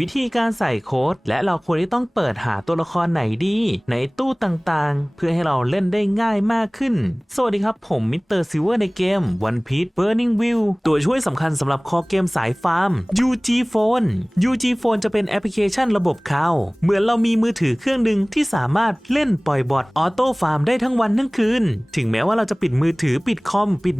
วิธีการใส่โค้ดและเราควรที่ต้องเปิดหาตัวละครไหนดี ในตู้ต่างๆ เพื่อให้เราเล่นได้ง่ายมากขึ้น สวัสดีครับผมมิสเตอร์ซิลเวอร์ในเกม One Piece Burning Wheel ตัวช่วยสำคัญสำหรับคอเกมสายฟาร์ม UG Phone UG Phone จะเป็นแอปพลิเคชันระบบข่าวเหมือนเรามีมือถือเครื่องหนึ่งที่สามารถเล่นปล่อยบอทออโต้ฟาร์มได้ทั้งวันทั้งคืน ถึงแม้ว่าเราจะปิดมือถือปิดคอมปิด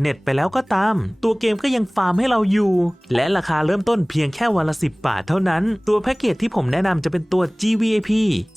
เน็ตไปแล้วก็ตาม ตัวเกมก็ยังฟาร์มให้เราอยู่ และราคาเริ่มต้นเพียงแค่วันละ 10 บาทเท่านั้นตัวแพ็กเกจที่ผมแนะนำจะเป็นตัว GVAP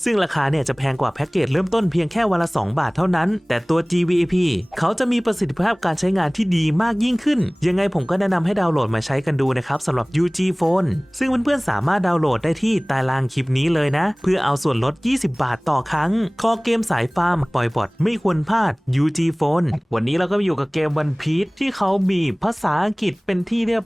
ซึ่งราคาเนี่ยจะแพงกว่าแพ็กเกจเริ่มต้นเพียงแค่วันละ 2 บาทเท่านั้น แต่ตัว GVAP เขาจะมีประสิทธิภาพการใช้งานที่ดีมากยิ่งขึ้น ยังไงผมก็แนะนำให้ดาวน์โหลดมาใช้กันดูนะครับสำหรับ UG Phone ซึ่งเพื่อนๆสามารถดาวน์โหลดได้ที่ใตารางคลิปนี้เลยนะ เพื่อเอาส่วนลด 20 บาทต่อครั้ง คอเกมสายฟาร์มปล่อยบอทไม่ควรพลาด UG Phone วันนี้เราก็อยู่กับเกม One Piece ที่เขามีภาษาอังกฤษเป็นที่เรียบ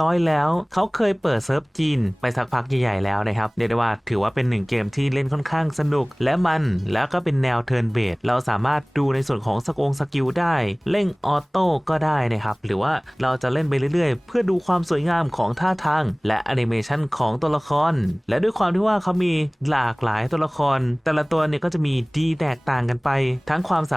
ร้อยแล้ว เขาเคยเปิดเซิร์ฟจีนไปสักพักใหญ่ๆแล้วนะครับเรียกได้ว่าถือว่าเป็นหนึ่งเกมที่เล่นค่อนข้างสนุก และมันแล้วก็เป็นแนวเทิร์นเบสเราสามารถดูในส่วนของสกงสกิลได้เร่งออโต้ก็ได้นะครับหรือว่าเราจะเล่นไปเรื่อยๆ เพื่อดูความสวยงามของท่าทาง และแอนิเมชันของตัวละคร และด้วยความที่ว่าเขามีหลากหลายตัวละคร แต่ละตัวเนี่ยก็จะมีดีแตกต่างกันไป ทั้งความส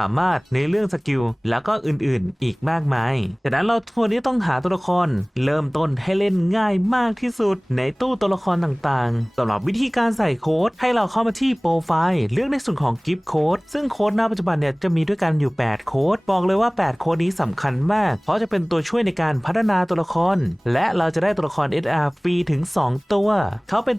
ามารถในเรื่องสกิลแล้วก็อื่นๆ อีกมากมายจากนั้นเราควรที่ต้องหาตัวละคร เริ่มต้นให้เล่นง่ายมากที่สุดในตู้ตัวละครต่างๆสำหรับวิธีการใส่โค้ดให้เราเข้ามาที่โปรไฟล์เลือกในส่วนของกิฟต์โค้ดซึ่งโค้ดณปัจจุบันเนี่ยจะมีด้วยกันอยู่ 8 โค้ดบอกเลยว่า 8 โค้ดนี้สำคัญมาก เพราะจะเป็นตัวช่วยในการพัฒนาตัวละคร และเราจะได้ตัวละคร SR ฟรีถึง 2 ตัว เขาเป็น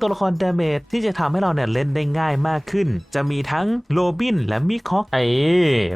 ตัวละครดาเมจที่จะทำให้เราเนี่ยเล่นได้ง่ายมากขึ้น จะมีทั้งโรบินและมิคอกไอ้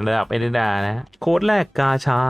ระดับเอเดดานะโค้ดแรกกาชา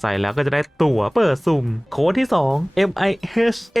ใส่แล้วก็จะได้ตั๋วเปิดสุ่ม โค้ดที่ 2 M I H A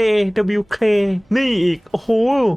W K นี่อีก โอ้โห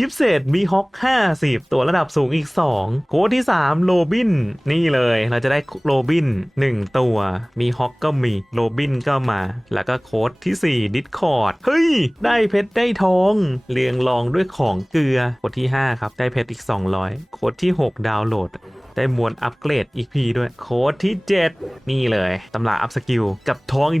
ยิปเศษมีฮอก50 ตัวระดับสูงอีก 2 โค้ดที่ 3 โรบิน นี่เลยเราจะได้โรบิน 1 ตัว มีฮอกก็มีโรบินก็มา แล้วก็โค้ดที่4ดิสคอร์ดเฮ้ย ได้เพชรได้ทอง เรียงรองด้วยของเกลือ โค้ดที่ 5 ครับ ได้เพชรอีก 200 โค้ดที่ 6 ดาวน์โหลด ได้มวลอัปเกรดอีกพีด้วย โค้ดที่ 7 นี่เลย ตำราอัพสกิลกับท้องอี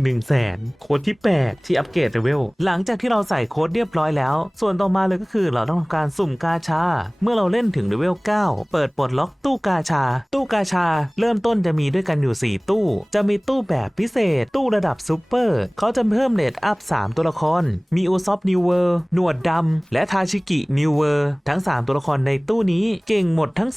ก1 0 0 0 0แสนโค้ดที่ 8 ที่อัปเกรดเลเวลหลังจากที่เราใส่โค้ดเรียบร้อยแล้ว ส่วนต่อมาเลยก็คือเราต้องทำการสุ่มกาชา เมื่อเราเล่นถึงเลเวล9 เปิดปลดล็อกตู้กาชา ตู้กาชา เริ่มต้นจะมีด้วยกันอยู่ 4 ตู้ จะมีตู้แบบพิเศษ ตู้ระดับซูเปอร์เขาจะเพิ่มเลทอัพ 3 ตัวละคร มีอูซอฟนิวเวอร์หนวดดำและทาชิกินิวเวอร์ทั้ง 3 ตัวละครในตู้นี้เก่งหมดทั้ง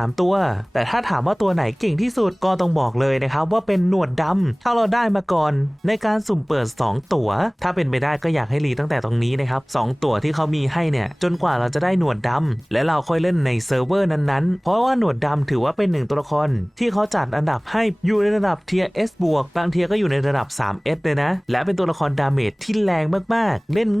3 ตัว แต่ถ้าถามว่าตัวไหนเก่งที่สุดก็ต้องบอกเลยนะครับว่าเป็นหนวดดำถ้าเราได้มาก่อนในการสุ่มเปิด 2 ตั๋ว ถ้าเป็นไปได้ก็อยากให้รีตั้งแต่ตรงนี้นะครับสองตั๋วที่เขามีให้เนี่ยจนกว่าเราจะได้หนวดดำและเราค่อยเล่นในเซิร์ฟเวอร์นั้นๆ เพราะว่าหนวดดำถือว่าเป็นหนึ่งตัวละคร ที่เขาจัดอันดับให้อยู่ในระดับเทียร์ S บวกบางเทียร์ก็อยู่ในระดับ 3S เลยนะ และเป็นตัวละครดาเมจที่แรงมากๆ เล่น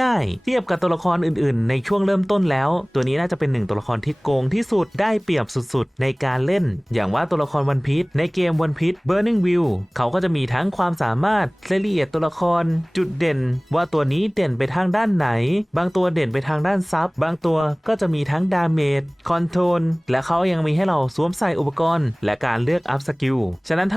ง่าย เทียบกับตัวละครอื่นๆ ในช่วงเริ่มต้นแล้ว ตัวนี้น่าจะเป็นหนึ่งตัวละครที่โกงที่สุดได้เปรียบสุดๆ ในการเล่นอย่างว่าตัวละครวันพีชในเกมวันพีช Burning Wheel เขาก็จะมีทั้งความสามารถรายละเอียดตัวละคร จุดเด่น ว่าตัวนี้เด่นไปทางด้านไหน บางตัวเด่นไปทางด้านซับบางตัวก็จะมีทั้งดาเมจคอนโทรลและเขายังมีให้เราสวมใส่อุปกรณ์ และการเลือกอัพสกิลฉะนั้นถ้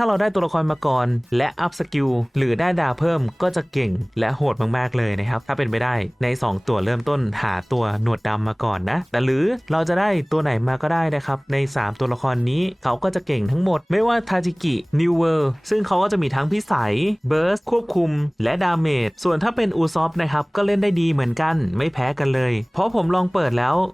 าเราได้ตัวละครมาก่อน และอัพสกิลหรือได้ดาเพิ่มก็จะเก่งและโหดมากๆเลยนะครับ ถ้าเป็นไปได้ใน 2 ตัวเริ่มต้นหาตัวหนวดดำมาก่อนนะ แต่หรือเราจะได้ตัวไหนมาก็ได้นะครับ ใน 3 ตัวละครนี้เขาก็จะเก่งทั้งหมด ไม่ว่าทาจิกินิวเวอร์ซึ่งเขาก็จะมีทั้งพิสัยเบิร์สควบคุม และดาเมจส่วนถ้าเป็นอูซอฟนะครับก็เล่นได้ดีเหมือนกันไม่แพ้กันเลย เพราะผมลองเปิดแล้ว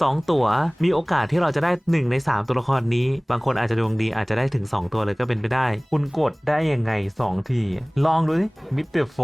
2 ตัว มีโอกาสที่เราจะได้ 1 ใน 3 ตัวละครนี้ บางคนอาจจะดวงดีอาจจะได้ถึง 2 ตัวเลยก็เป็นไปได้ คุณกดได้ยังไง 2 ที ลองดูสิมิเตอร์โฟ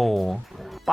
ไป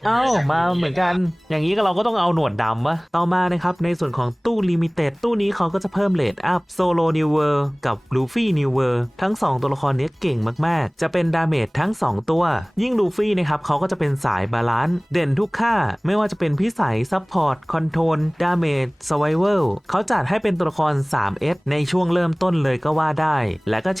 เอ้ามาเหมือนกัน อย่างนี้ก็เราก็ต้องเอาหนวดดำวะต่อมานะครับ ในส่วนของตู้ลิมิเต็ดตู้นี้เขาก็จะเพิ่มเลทอัพโซโลนิวเวอร์กับลูฟี่นิวเวอร์ทั้ง 2 ตัวละครนี้เก่งมากๆ จะเป็นดาเมจทั้ง 2 ตัว ยิ่งลูฟี่นะครับเขาก็จะเป็นสายบาลานซ์เด่นทุกค่า ไม่ว่าจะเป็นพิสัยซัพพอร์ตคอนโทรลดาเมจสไวเวลเขาจัดให้เป็นตัวละคร 3S ในช่วงเริ่มต้นเลยก็ว่าได้ และก็เ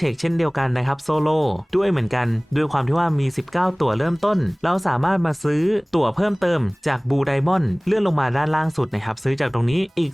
ช็คเช่นเดียวกันนะครับโซโลด้วยเหมือนกัน ด้วยความที่ว่ามี 19 ตัวเริ่มต้น เราสามารถมาซื้อตั๋วเพิ่มเติมจากบูไดมอนด์เลื่อนลงมาด้านล่างสุดนะครับ ซื้อจากตรงนี้อีก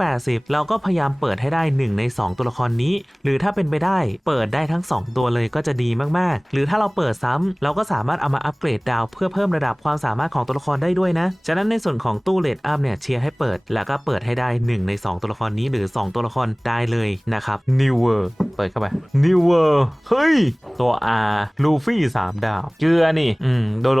280 เราก็พยายามเปิดให้ได้ 1 ใน 2 ตัวละครนี้ หรือถ้าเป็นไปได้เปิดได้ทั้ง 2 ตัวเลยก็จะดีมากๆ หรือถ้าเราเปิดซ้ำเราก็สามารถเอามาอัปเกรดดาว เพื่อเพิ่มระดับความสามารถของตัวละครได้ด้วยนะ ฉะนั้นในส่วนของตู้เลดอัพเนี่ยเชียร์ให้เปิดแล้วก็เปิดให้ได้ 1 ใน 2 ตัวละครนี้หรือ 2 ตัวละครได้เลยนะครับ New World เปิดเข้าไป New World เฮ้ย ตัว R ลูฟี่3ดาว เกลือนี่ อืม โดยร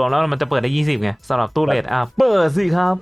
วมแล้วมันจะเปิดได้ 20 ไงสำหรับตู้เลดอัพเปิดสิครับ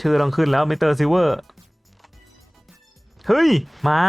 ชื่อต้องขึ้นแล้วมิเตอร์ซิเวอร์ เฮ้ย มา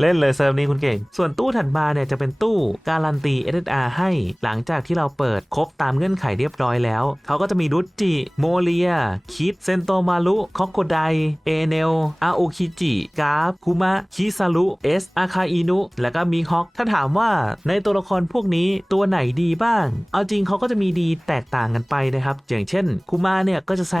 เล่นเลยเซิร์ฟนี้คุณเก่ง ส่วนตู้ถัดมาเนี่ยจะเป็นตู้การันตี SSR ให้ หลังจากที่เราเปิดครบตามเงื่อนไขเรียบร้อยแล้ว เขาก็จะมีรุจิโมเลีย คิด เซนโตมารุคอกโกไดเอเนลอาโอคิจิ กาฟคุมะ คิซารุเอสอาคาอินุ แล้วก็มีฮอก ถ้าถามว่าในตัวละครพวกนี้ตัวไหนดีบ้าง เอาจริงเขาก็จะมีดีแตกต่างกันไปนะครับ อย่างเช่นคุมะเนี่ยก็จะใช้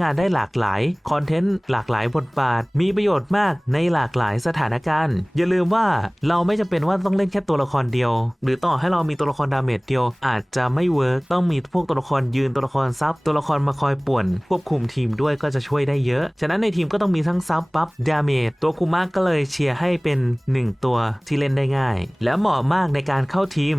งานได้หลากหลายคอนเทนต์หลากหลายบทบาท มีประโยชน์มากในหลากหลายสถานการณ์ อย่าลืมว่าเราไม่จำเป็นว่าต้องเล่นแค่ตัวละครเดียว หรือต่อให้เรามีตัวละครดาเมจเดียว อาจจะไม่เวิร์กต้องมีพวกตัวละครยืนตัวละครซับตัวละครมาคอยป่วน ควบคุมทีมด้วยก็จะช่วยได้เยอะ ฉะนั้นในทีมก็ต้องมีทั้งซับบัฟดาเมจตัวคุมะก็เลยเชียร์ให้เป็น 1 ตัวที่เล่นได้ง่าย และเหมาะมากในการเข้าทีม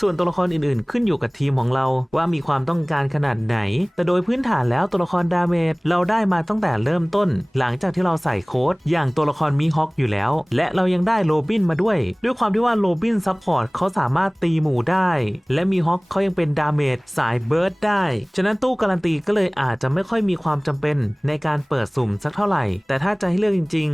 ส่วนตัวละครอื่นๆ ขึ้นอยู่กับทีมของเราว่ามีความต้องการขนาดไหน แต่โดยพื้นฐานแล้วตัวละครดาเมจเราได้มาตั้งแต่เริ่มต้น หลังจากที่เราใส่โค้ดอย่างตัวละครมีฮอกอยู่แล้ว และเรายังได้โรบินมาด้วย ด้วยความที่ว่าโรบินซัพพอร์ตเขาสามารถตีหมู่ได้ และมีฮอกเขายังเป็นดาเมจสายเบิร์ดได้ ฉะนั้นตู้การันตีก็เลยอาจจะไม่ค่อยมีความจำเป็นในการเปิดสุ่มสักเท่าไหร่ แต่ถ้าจะให้เลือกจริง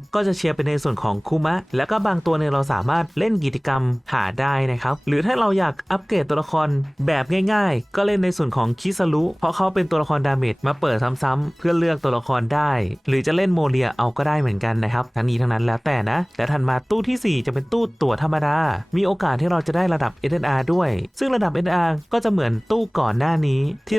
ๆ ก็จะเชียร์ไปในส่วนของคูมะ แล้วก็บางตัวเนี่ยเราสามารถเล่นกิจกรรมหาได้นะครับ หรือถ้าเราอยากอัปเกรดตัวละครแบบง่าย ๆ ก็เล่นในส่วนของคิซารุเพราะเขาเป็นตัวละครดาเมจมาเปิดซ้ำๆเพื่อเลือกตัวละครได้ หรือจะเล่นโมเลียเอาก็ได้เหมือนกันนะครับทั้งนี้ทั้งนั้นแล้วแต่นะและถัดมาตู้ทีสี่4 จะเป็นตู้ตั๋วธรรมดา มีโอกาสที่เราจะได้ระดับ SNR ด้วย ซึ่งระดับ SNR ก็จะเหมือนตู้ก่อนหน้านี้ ที่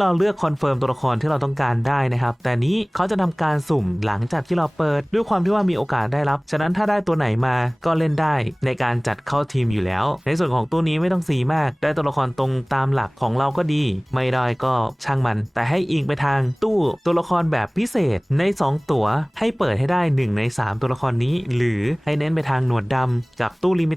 เราเลือกคอนเฟิร์มตัวละครที่เราต้องการได้นะครับ แต่นี้เขาจะทำการสุ่มหลังจากที่เราเปิด ด้วยความที่ว่ามีโอกาสได้รับ ฉะนั้นถ้าได้ตัวไหนมาก็เล่นได้ในการจัดเข้าทีมอยู่แล้ว ในส่วนของตู้นี้ไม่ต้องซีมาก ได้ตัวละครตรงตามหลักของเราก็ดี ไม่ได้ก็ช่างมัน แต่ให้อิงไปทางตู้ตัวละครแบบพิเศษใน 2 ตัวให้เปิดให้ได้ 1 ใน 3 ตัวละครนี้ หรือให้เน้นไปทางหนวดดำกับตู้ลิมิ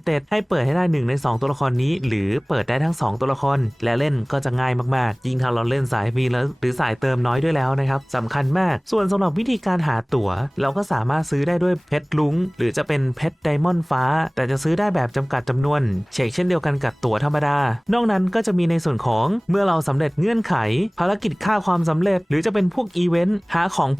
เต็ดให้เปิดให้ได้ 1 ใน 2 ตัวละครนี้ หรือเปิดได้ทั้ง 2 ตัวละคร และเล่นก็จะง่ายมากๆ ยิ่งถ้าเราเล่นสายฟรีแล้วหรือสายเติมน้อยด้วยแล้วนะครับสำคัญมาก ส่วนสำหรับวิธีการหาตั๋ว เราก็สามารถซื้อได้ด้วยเพชรลุงหรือจะเป็นเพชรไดมอนด์ฟ้า แต่จะซื้อได้แบบจำกัดจำนวนเช็คเช่นเดียวกันกับตั๋วธรรมดา นอกนั้นก็จะมีในส่วนของเมื่อเราสำเร็จเงื่อนไข ภารกิจค่าความสำเร็จ หรือจะเป็นพวกอีเวนต์หาของเ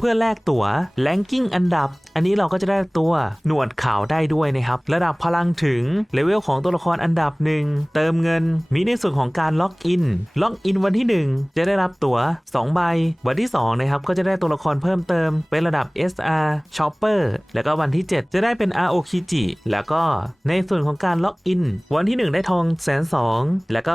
พื่อแลกตั๋วแลงกิ้งอันดับ อันนี้เราก็จะได้ตัวหนวดขาวได้ด้วยนะครับระดับพลังถึงเลเวลของตัวละครอันดับหนึ่งเติมเงิน มีในส่วนของการล็อกอิน ล็อกอินวันที่ 1 จะได้รับตั๋ว 2 ใบ วันที่2นะครับก็จะได้ตัวละครเพิ่มเติม เป็นระดับ SR Chopper แล้วก็วันที่ 7 จะได้เป็น RO Kiji แล้วก็ในส่วนของการล็อกอิน วันที่ 1 ได้ทองแสนสองแล้วก็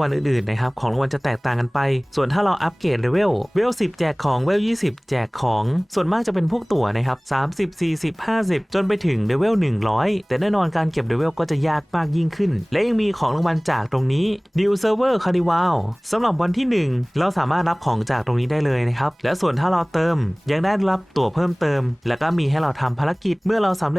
วันอื่นๆนะครับของรางวัลจะแตกต่างกันไป ส่วนถ้าเราอัปเกรดเลเวลเวล10 แจกของเวล20 แจกของ ส่วนมากจะเป็นพวกตั๋วนะครับ30 40 50 จนไปถึงเลเวล100 แต่แน่นอนการเก็บเลเวลก็จะยากมากยิ่งขึ้น และยังมีของรางวัลจากตรงนี้ New Server Carnival สำหรับวันที่ 1 เราสามารถรับของจากตรงนี้ได้เลยนะครับ และส่วนถ้าเราเติม ยังได้รับตั๋วเพิ่มเติม แล้วก็มีให้เราทำภารกิจ เมื่อเราสำเ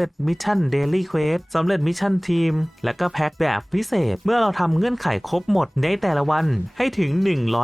ร็จมิชชั่น Daily Quest สำเร็จมิชชั่นทีม และก็แพ็คแบบพิเศษ เมื่อเราทำเงื่อนไขครบหมดในแต่ละวันให้ถึง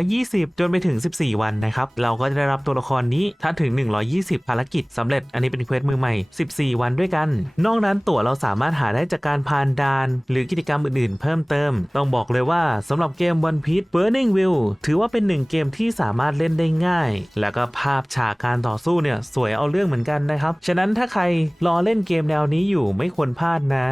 120 จนไปถึง 14 วันนะครับ เราก็จะได้รับตัวละครนี้ถ้าถึง 120 ภารกิจสำเร็จ อันนี้เป็นเควสมือใหม่ 14 วันด้วยกัน นอกนั้นตั๋วเราสามารถหาได้จากการผ่านด่าน หรือกิจกรรมอื่นๆ เพิ่มเติม ต้องบอกเลยว่าสำหรับเกม One Piece Burning Will ถือว่าเป็นหนึ่งเกมที่สามารถเล่นได้ง่าย แล้วก็ภาพฉากการต่อสู้เนี่ยสวยเอาเรื่องเหมือนกันนะครับ ฉะนั้นถ้าใครรอเล่นเกมแนวนี้อยู่ไม่ควรพลาดนะ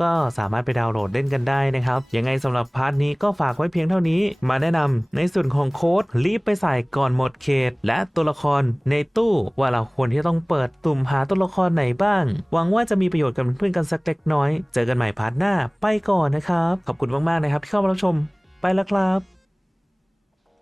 ก็สามารถไปดาวน์โหลดเล่นกันได้นะครับ ยังไงสำหรับพาร์ทนี้ก็ฝากไว้เพียงเท่านี้ มาแนะนำในส่วนของโค้ดรีบไปใส่ก่อนหมดเขต และตัวละครในตู้ว่าเราควรที่ต้องเปิดตุ่มหาตัวละครไหนบ้าง หวังว่าจะมีประโยชน์กับเพื่อนกันสักเล็กน้อย เจอกันใหม่พาร์ทหน้าไปก่อนนะครับ ขอบคุณมากๆนะครับที่เข้ามารับชมไปแล้วครับ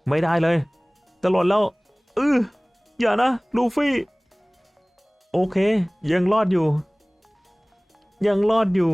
ไม่ได้เลยจะหล่นแล้วเอออย่านะลูฟี่ โอเค ยังรอดอยู่ ยังรอดอยู่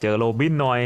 เจอโรบินหน่อย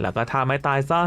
แล้วก็ท่าไม้ตายซะ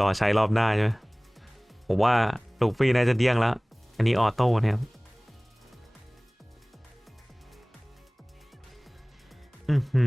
รอใช้รอบหน้าใช่ไหมผมว่าลูฟี่น่าจะเดี้ยงแล้ว อันนี้ออโต้นะครับอือหื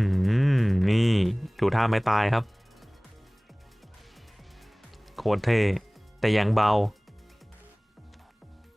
อนี่ดูท่าไม้ตายครับ โคตรเท่แต่ยังเบา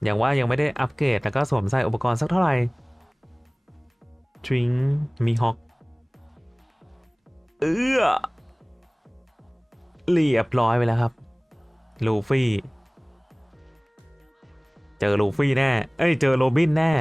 อย่างว่ายังไม่ได้อัปเกรดแล้วก็สวมใส่อุปกรณ์สักเท่าไหร่ทริงมีฮอก เอื้อ เรียบร้อยไปแล้วครับ ลูฟี่ เจอลูฟี่แน่ เอ้ย เจอโรบินแน่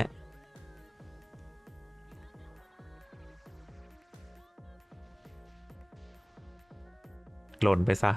หล่นไปซะ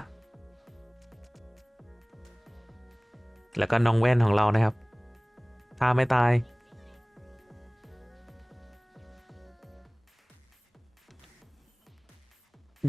แล้วก็น้องแว่นของเรานะครับ ถ้าไม่ตาย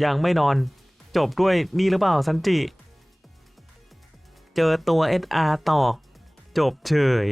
ยังไม่นอน จบด้วยนี่หรือเปล่าซันจิ เจอตัว SR ตอก จบเฉย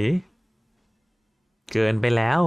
เกินไปแล้ว